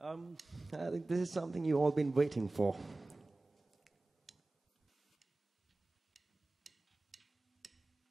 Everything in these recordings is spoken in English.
Um, I think this is something you all been waiting for.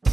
I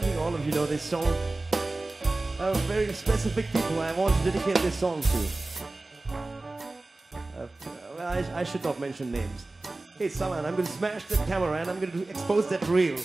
think all of you know this song. Uh, very specific people I want to dedicate this song to. Uh, well, I, I should not mention names. Hey, someone, I'm going to smash that camera and I'm going to expose that reel.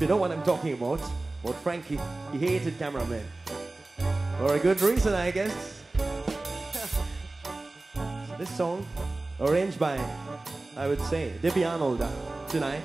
You know what I'm talking about? About Frankie. He hated cameramen. For a good reason, I guess. this song, arranged by, I would say, Debbie Arnold tonight,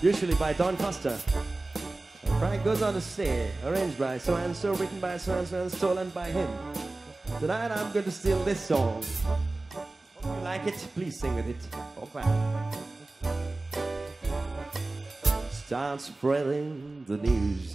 usually by Don. And Frank goes on to say, arranged by so and so, written by so and so, and stolen by him. Tonight I'm going to steal this song. Hope you like it, please sing with it. Crap. Start spreading the news.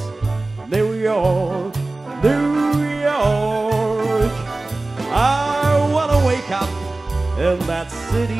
That city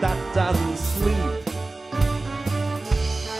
that doesn't sleep.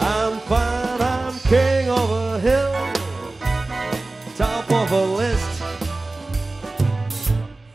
I'm fine, I'm king of a hill, top of a list.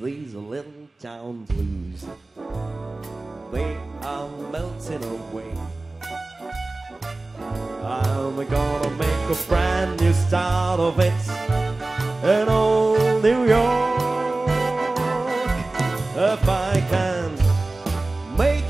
These little town blues, they are melting away. I'm gonna make a brand new start of it in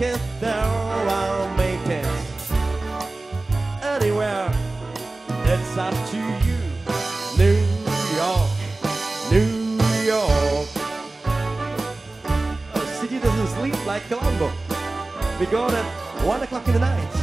it there, I'll make it anywhere. It's up to you, New York, New York. A city doesn't sleep like Colombo. We go at one o'clock in the night.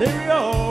New York.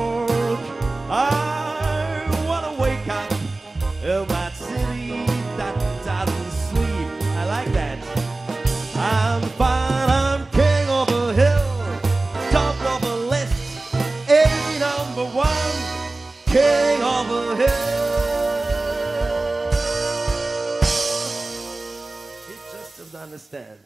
He just doesn't understand.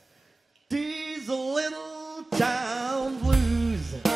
These little town blues.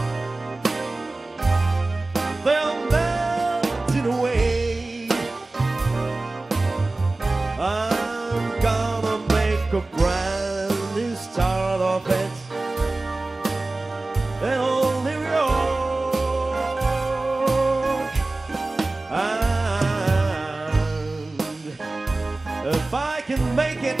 Make it,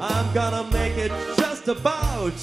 I'm gonna make it just about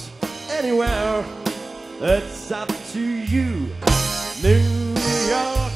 anywhere. It's up to you, New York,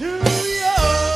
New York.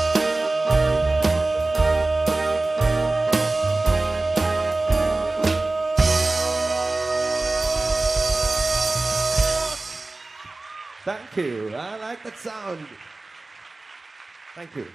Thank you. I like that sound. Thank you.